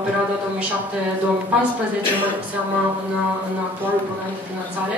perioada 2007-2014, mai seama în, în actualul program de finanțare,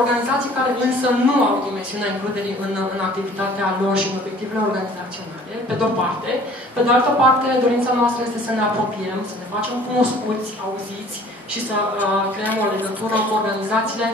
Organizații care însă nu au dimensiunea includerii în, în activitatea lor și în obiectivele organizaționale, pe de-o parte. Pe de altă parte, dorința noastră este să ne apropiem, să ne facem cunoscuți, auziți și să uh, creăm o legătură cu organizațiile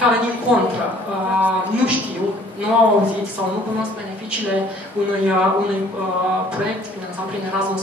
care, din contră, uh, nu știu, nu au auzit sau nu cunosc beneficiile unui, uh, unui uh, proiect finanțat prin Erasmus+,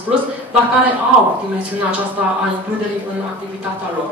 dar care au dimensiunea aceasta a includerii în activitatea lor.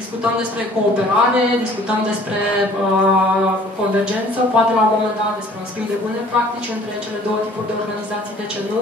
Discutăm despre cooperare, discutăm despre uh, convergență, poate la un moment dat despre un schimb de bune practici între cele două tipuri de organizații, de ce nu?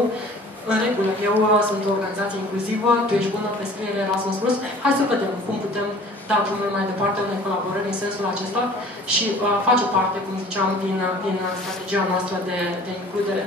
În regulă, eu uh, sunt o organizație inclusivă, tu ești bună pe scriere Erasmus+, hai să vedem cum putem da drumul mai departe unei colaborări în sensul acesta și uh, face parte, cum ziceam, din, din strategia noastră de, de includere.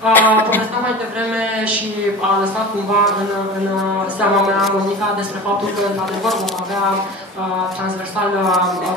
Povesteam mai devreme și a lăsat cumva în, în seama mea Monica despre faptul că, într-adevăr, vom avea uh, transversal uh,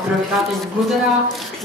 prioritate includerea.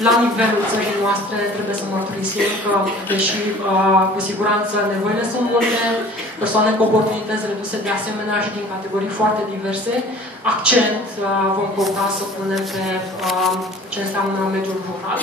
La nivelul țării noastre trebuie să mărturisim că, deși uh, cu siguranță nevoile sunt multe, persoane cu oportunități reduse de asemenea și din categorii foarte diverse, accent vom căuta să punem pe ce înseamnă mediul rural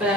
pe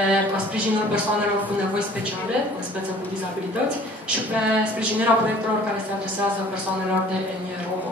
sprijinul persoanelor cu nevoi speciale, în speță cu dizabilități, și pe sprijinirea proiectelor care se adresează persoanelor de etnie romă,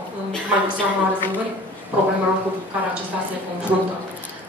mai cu seama rezolvării problemelor cu care acestea se confruntă.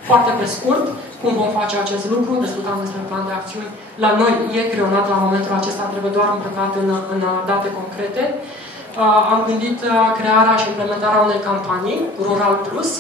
Foarte pe scurt, cum vom face acest lucru, discutam despre plan de acțiuni. La noi e creionat la momentul acesta, trebuie doar îmbrăcat în, în date concrete. Uh, am gândit uh, crearea și implementarea unei campanii, Rural Plus,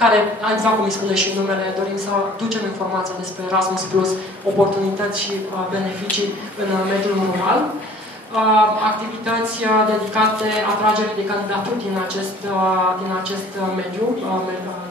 care, exact cum îi spune și numele, dorim să ducem informația despre Erasmus Plus, oportunități și uh, beneficii în uh, mediul rural. Uh, activități uh, dedicate atragerii de candidaturi din acest, uh, din acest uh, mediu, uh,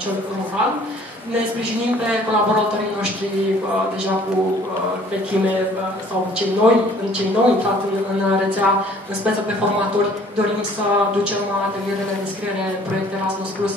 cel rural. Ne sprijinim pe colaboratorii noștri uh, deja cu uh, vechime uh, sau cei noi, cei noi intrat în, în rețea, în speță pe formatori. Dorim să ducem atelierele de scriere proiecte Erasmus Plus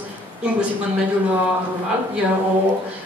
inclusiv în mediul uh, rural. E o,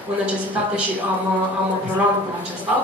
o necesitate și am, uh, am preluat lucrul acesta.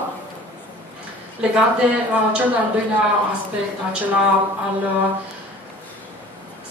Legat de uh, cel de-al doilea aspect, acela al uh,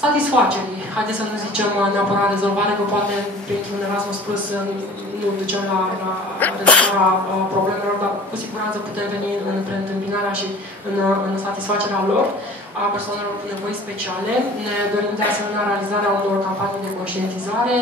satisfacerii. Haideți să nu zicem uh, neapărat rezolvare, că poate printr-un Erasmus Plus nu ducem la, la rezolvarea problemelor, dar cu siguranță putem veni în preîntâmpinarea și în, în satisfacerea lor a persoanelor cu nevoi speciale. Ne dorim de asemenea realizarea unor campanii de conștientizare,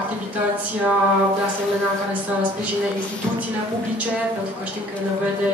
activități de asemenea care să sprijine instituțiile publice, pentru că știm că e nevoie de,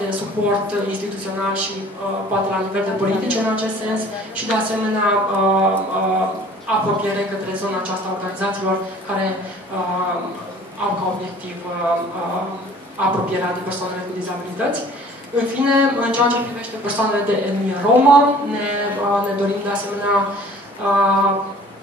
de suport instituțional și poate la nivel de politice în acest sens și de asemenea apropiere către zona aceasta a organizațiilor care au ca obiectiv apropierea de persoanele cu dizabilități. În fine, în ceea ce privește persoanele de etnie romă, ne, ne dorim de asemenea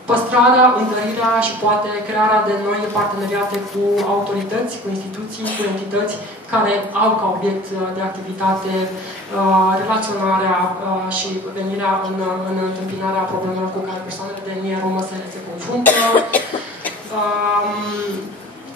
păstrarea, întărirea și poate crearea de noi parteneriate cu autorități, cu instituții, cu entități care au ca obiect de activitate relaționarea și venirea în, în întâmpinarea problemelor cu care persoanele de etnie romă se, se confruntă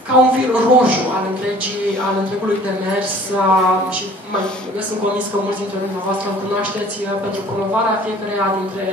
ca un fir roșu al, întregii, al întregului demers uh, și mai, eu sunt convins că mulți dintre dumneavoastră îl cunoașteți uh, pentru promovarea fiecăruia dintre,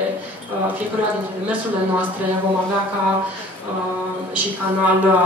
uh, fiecăruia dintre demersurile noastre. Vom avea ca uh, și canal uh,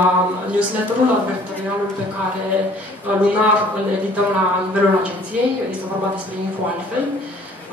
newsletterul, advertorialul pe care uh, lunar îl edităm la nivelul agenției, este vorba despre info altfel.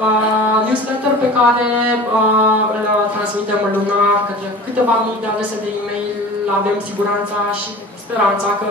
Uh, newsletter pe care uh, îl transmitem lunar către câteva mii de adrese de e-mail, avem siguranța și speranța că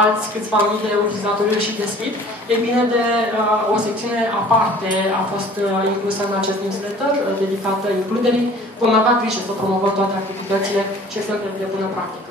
alți câțiva mii de utilizatori și deschid. E bine, de uh, o secțiune aparte a fost uh, inclusă în acest newsletter uh, dedicată includerii. Vom avea grijă să promovăm toate activitățile și exemple de bună practică.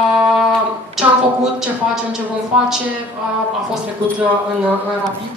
Uh, ce am făcut, ce facem, ce vom face, uh, a fost trecut uh, în, în rapid,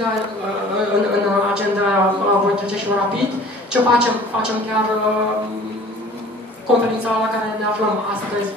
în, în agenda voi trece și rapid. Ce facem? Facem chiar conferința la care ne aflăm astăzi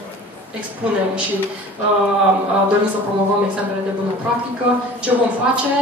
expunem și uh, uh, dorim să promovăm exemplele de bună practică. Ce vom face?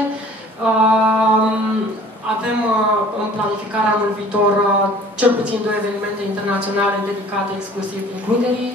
Uh, avem uh, în planificarea anul viitor uh, cel puțin două evenimente internaționale dedicate exclusiv includerii.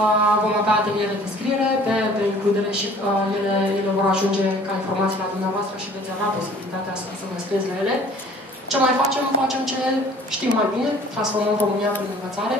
Uh, vom avea ateliere de scriere pe, pe includere și uh, ele, ele vor ajunge ca informații la dumneavoastră și veți avea posibilitatea să, să vă scrieți la ele. Ce mai facem? Facem ce știm mai bine, transformăm România prin învățare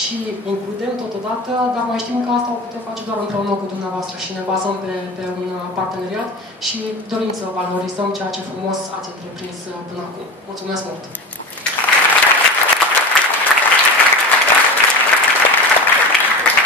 și includem totodată, dar mai știm că asta o putem face doar împreună cu dumneavoastră și ne bazăm pe, pe un parteneriat și dorim să valorizăm ceea ce frumos ați întreprins până acum. Mulțumesc mult!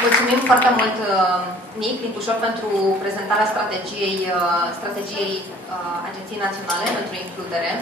Mulțumim foarte mult, uh, Nic, Nicușor, pentru prezentarea strategiei, uh, strategiei uh, Agenției Naționale pentru Includere.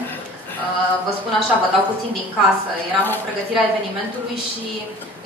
Vă spun așa, vă dau puțin din casă. Eram în pregătirea evenimentului și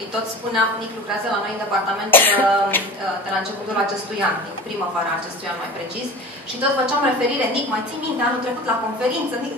îi tot spuneam, Nic lucrează la noi în departament de la începutul acestui an, din primăvara acestui an mai precis, și tot făceam referire, Nic, mai ții minte anul trecut la conferință? Nic,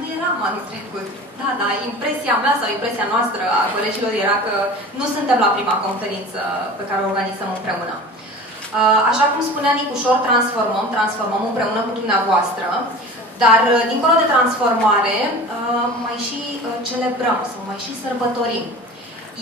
nu eram anul trecut. Da, da, impresia mea sau impresia noastră a colegilor era că nu suntem la prima conferință pe care o organizăm împreună. Uh, așa cum spunea Nicușor, transformăm, transformăm împreună cu dumneavoastră, dar uh, dincolo de transformare, uh, mai și celebrăm sau mai și sărbătorim.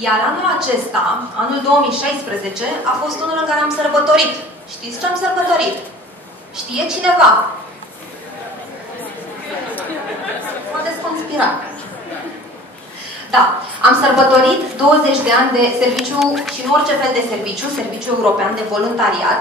Iar anul acesta, anul 2016, a fost unul în care am sărbătorit. Știți ce am sărbătorit? Știe cineva? Poate conspira. Da, am sărbătorit 20 de ani de serviciu și nu orice fel de serviciu, serviciu european de voluntariat.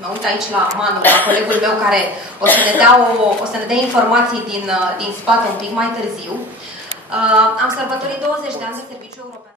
Mă uit aici la Manu, la colegul meu care o să ne dea, o, o să ne dea informații din, uh, din spate un pic mai târziu. Uh, am sărbătorit 20 de ani de serviciu european.